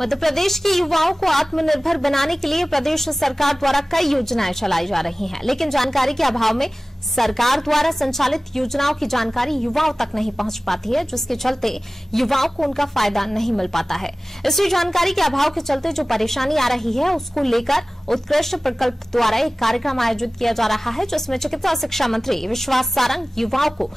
मध्य प्रदेश के युवाओं को आत्मनिर्भर बनाने के लिए प्रदेश सरकार द्वारा कई योजनाएँ चलाई जा रही हैं, लेकिन जानकारी के अभाव में सरकार द्वारा संचालित योजनाओं की जानकारी युवाओं तक नहीं पहुँच पाती है, जिसके चलते युवाओं को उनका फ़ायदा नहीं मिल पाता है। इसी जानकारी के अभाव के चलते जो परेशानी आ रही है, उसको लेकर उत्कृष्ट प्रकल्प द्वारा एक कार्यक्रम आयोजित किया जा रहा है, जिसमें चिकित्सा शिक्षा मंत्री विश्वास सारंग युवाओं को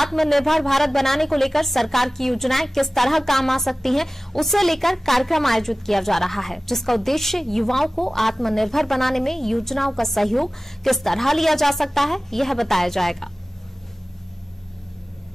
आत्मनिर्भर भारत बनाने को लेकर सरकार की योजनाएँ किस तरह काम आ सकती है, उसे लेकर कार्यक्रम आयोजित किया जा रहा है, जिसका उद्देश्य युवाओं को आत्मनिर्भर बनाने में योजनाओं का सहयोग किस तरह लिया जा सकता है, यह बताया जाएगा।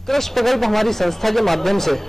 कृषि प्रकल्प हमारी संस्था के माध्यम से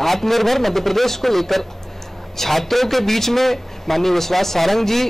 आत्मनिर्भर मध्य प्रदेश को लेकर छात्रों के बीच में माननीय विश्वास सारंग जी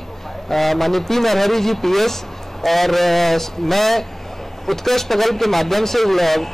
माननीय पी नरहरी जी पीएस और मैं उत्कृष्ट प्रकल्प के माध्यम से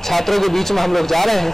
छात्रों के बीच में हम लोग जा रहे हैं।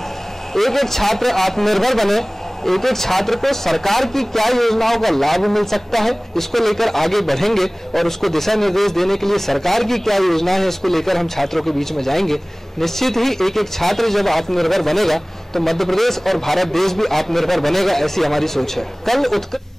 एक एक छात्र आत्मनिर्भर बने एक एक छात्र को सरकार की क्या योजनाओं का लाभ मिल सकता है, इसको लेकर आगे बढ़ेंगे और उसको दिशा निर्देश देने के लिए सरकार की क्या योजना है, इसको लेकर हम छात्रों के बीच में जाएँगे। निश्चित ही एक एक छात्र जब आत्मनिर्भर बनेगा तो मध्य प्रदेश और भारत देश भी आत्मनिर्भर बनेगा, ऐसी हमारी सोच है। कल उत्कृष्ट